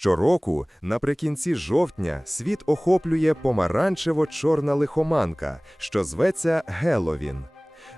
Щороку, наприкінці жовтня, світ охоплює помаранчево-чорна лихоманка, що зветься Геловін.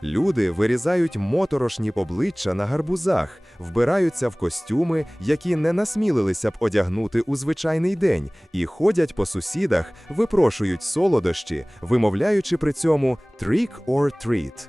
Люди вирізають моторошні обличчя на гарбузах, вбираються в костюми, які не насмілилися б одягнути у звичайний день, і ходять по сусідах, випрошують солодощі, вимовляючи при цьому «trick or treat».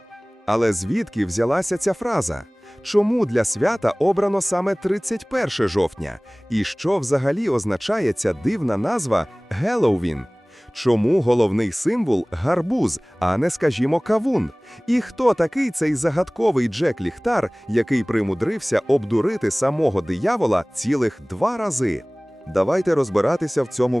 Але звідки взялася ця фраза? Чому для свята обрано саме 31 жовтня? І що взагалі означає ця дивна назва Геловін? Чому головний символ гарбуз, а не, скажімо, кавун? І хто такий цей загадковий Джек Ліхтар, який примудрився обдурити самого диявола цілих два рази? Давайте розбиратися в цьому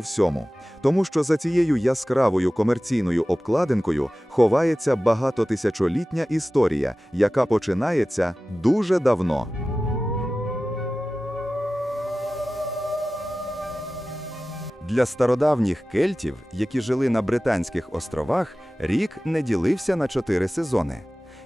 всьому, тому що за цією яскравою комерційною обкладинкою ховається багатотисячолітня історія, яка починається дуже давно. Для стародавніх кельтів, які жили на Британських островах, рік не ділився на чотири сезони.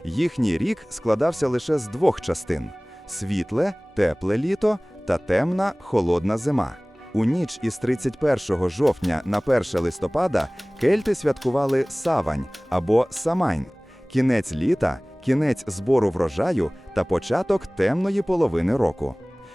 Їхній рік складався лише з двох частин: світле, тепле літо та темна, холодна зима. У ніч із 31 жовтня на 1 листопада кельти святкували Савань або Самайн, кінець літа, кінець збору врожаю та початок темної половини року.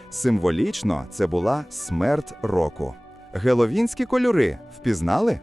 Символічно це була смерть року. Геловінські кольори впізнали?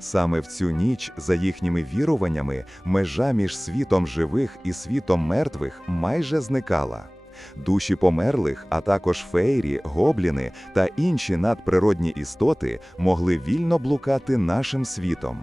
Саме в цю ніч, за їхніми віруваннями, межа між світом живих і світом мертвих майже зникала. Душі померлих, а також фейрі, гобліни та інші надприродні істоти могли вільно блукати нашим світом.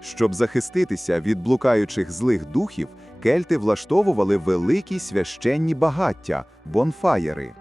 Щоб захиститися від блукаючих злих духів, кельти влаштовували великі священні багаття бонфаєри.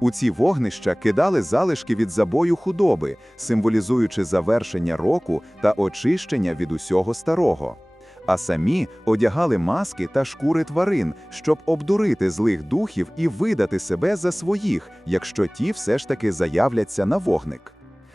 У ці вогнища кидали залишки від забою худоби, символізуючи завершення року та очищення від усього старого. А самі одягали маски та шкури тварин, щоб обдурити злих духів і видати себе за своїх, якщо ті все ж таки заявляться на вогник.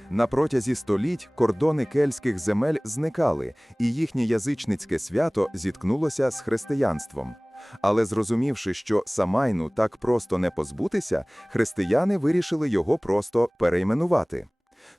На протязі століть кордони кельтських земель зникали, і їхнє язичницьке свято зіткнулося з християнством. Але зрозумівши, що Самайну так просто не позбутися, християни вирішили його просто перейменувати.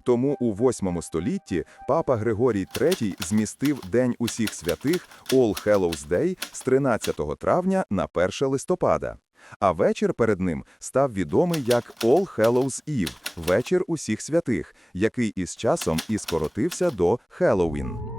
Тому у восьмому столітті папа Григорій III змістив День усіх святих All Hallows Day з 13 травня на 1 листопада. А вечір перед ним став відомий як All Hallows Eve – вечір усіх святих, який із часом і скоротився до Хеллоуін.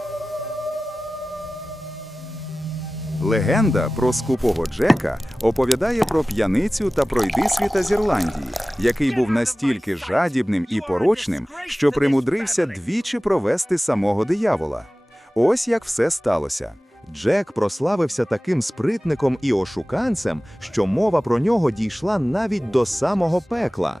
Легенда про скупого Джека оповідає про п'яницю та пройдисвіта з Ірландії, який був настільки жадібним і порочним, що примудрився двічі провести самого диявола. Ось як все сталося. Джек прославився таким спритником і ошуканцем, що мова про нього дійшла навіть до самого пекла.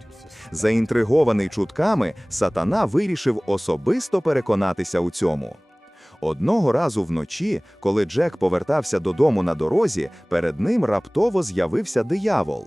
Заінтригований чутками, сатана вирішив особисто переконатися у цьому. Одного разу вночі, коли Джек повертався додому на дорозі, перед ним раптово з'явився диявол.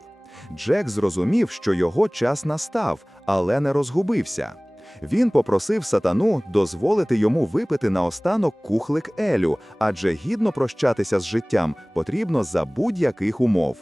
Джек зрозумів, що його час настав, але не розгубився. Він попросив сатану дозволити йому випити наостанок кухлик Елю, адже гідно прощатися з життям потрібно за будь-яких умов.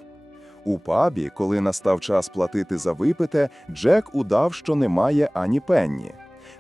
У пабі, коли настав час платити за випите, Джек удав, що немає ані пенні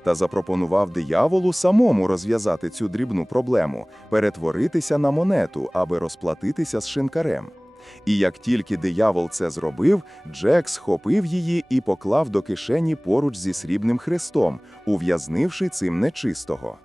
та запропонував дияволу самому розв'язати цю дрібну проблему, перетворитися на монету, аби розплатитися з шинкарем. І як тільки диявол це зробив, Джек схопив її і поклав до кишені поруч зі срібним хрестом, ув'язнивши цим нечистого.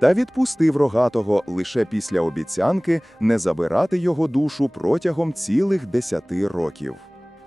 Та відпустив рогатого лише після обіцянки не забирати його душу протягом цілих десяти років.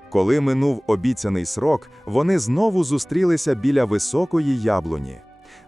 Коли минув обіцяний срок, вони знову зустрілися біля високої яблуні.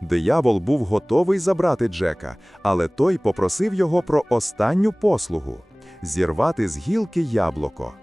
Диявол був готовий забрати Джека, але той попросив його про останню послугу зірвати з гілки яблуко.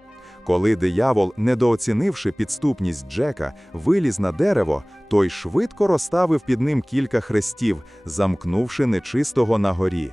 Коли диявол, недооцінивши підступність Джека, виліз на дерево, той швидко розставив під ним кілька хрестів, замкнувши нечистого на горі.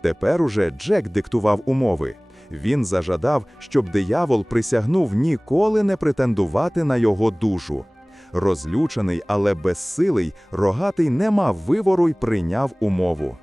Тепер уже Джек диктував умови. Він зажадав, щоб диявол присягнув ніколи не претендувати на його душу. Розлючений, але безсилий, рогатий не мав вивору й прийняв умову.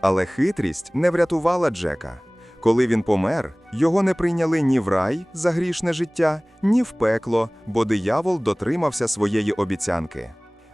Але хитрість не врятувала Джека. Коли він помер, його не прийняли ні в рай за грішне життя, ні в пекло, бо диявол дотримався своєї обіцянки.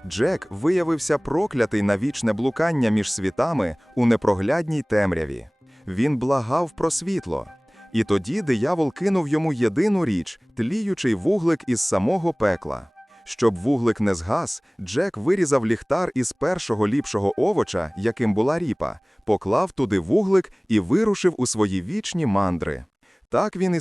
Джек виявився проклятий на вічне блукання між світами у непроглядній темряві. Він благав про світло. І тоді диявол кинув йому єдину річ тліючий вуглик із самого пекла. Щоб вуглик не згас, Джек вирізав ліхтар із першого ліпшого овоча, яким була ріпа, поклав туди вуглик і вирушив у свої вічні мандри. Так він і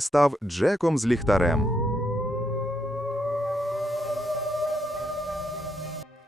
став Джеком з ліхтарем.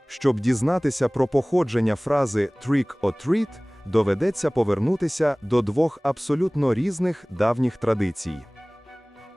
Щоб дізнатися про походження фрази «trick or treat», доведеться повернутися до двох абсолютно різних давніх традицій.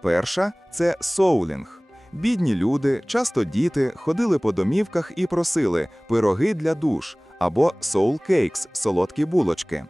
Перша це соулінг. Бідні люди, часто діти, ходили по домівках і просили пироги для душ або cakes – солодкі булочки.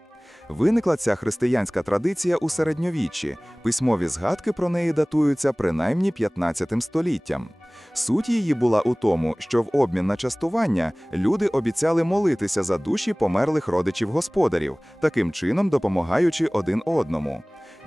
Виникла ця християнська традиція у середньовіччі. Письмові згадки про неї датуються принаймні 15 століттям. Суть її була у тому, що в обмін на частування люди обіцяли молитися за душі померлих родичів господарів, таким чином допомагаючи один одному.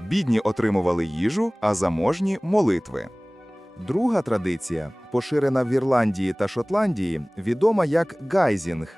Бідні отримували їжу, а заможні молитви. Друга традиція, поширена в Ірландії та Шотландії, відома як гайзінг.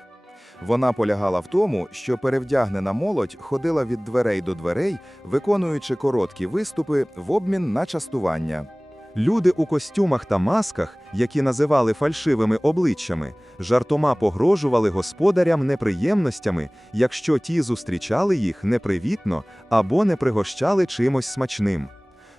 Вона полягала в тому, що перевдягнена молодь ходила від дверей до дверей, виконуючи короткі виступи в обмін на частування. Люди у костюмах та масках, які називали фальшивими обличчями, жартома погрожували господарям неприємностями, якщо ті зустрічали їх непривітно або не пригощали чимось смачним.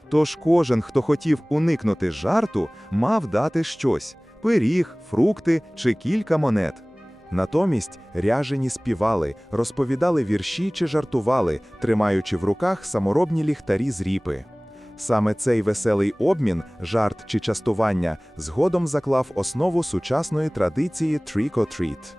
Тож кожен, хто хотів уникнути жарту, мав дати щось пиріг, фрукти чи кілька монет. Натомість ряжені співали, розповідали вірші чи жартували, тримаючи в руках саморобні ліхтарі з ріпи. Саме цей веселий обмін, жарт чи частування, згодом заклав основу сучасної традиції «trick or treat».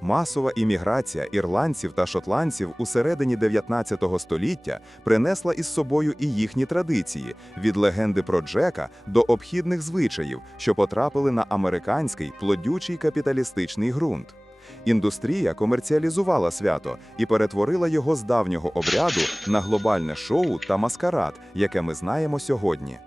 Масова імміграція ірландців та шотландців у середині 19 століття принесла із собою і їхні традиції від легенди про Джека до обхідних звичаїв, що потрапили на американський плодючий капіталістичний ґрунт. Індустрія комерціалізувала свято і перетворила його з давнього обряду на глобальне шоу та маскарад, яке ми знаємо сьогодні.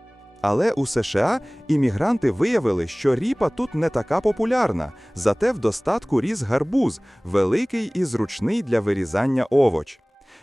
Але у США іммігранти виявили, що ріпа тут не така популярна, зате в достатку ріс гарбуз, великий і зручний для вирізання овоч.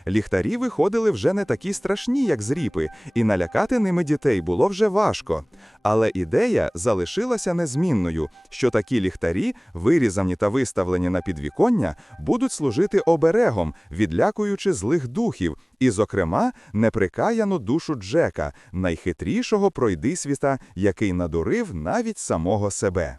Ліхтарі виходили вже не такі страшні, як з ріпи, і налякати ними дітей було вже важко. Але ідея залишилася незмінною, що такі ліхтарі, вирізані та виставлені на підвіконня, будуть служити оберегом, відлякуючи злих духів, і, зокрема, неприкаяну душу Джека, найхитрішого пройдисвіта, який надурив навіть самого себе.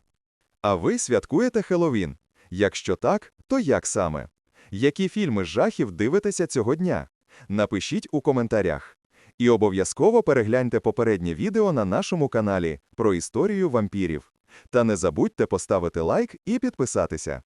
А ви святкуєте Хеллоуін? Якщо так, то як саме? Які фільми жахів дивитеся цього дня? Напишіть у коментарях. І обов'язково перегляньте попереднє відео на нашому каналі про історію вампірів. Та не забудьте поставити лайк і підписатися.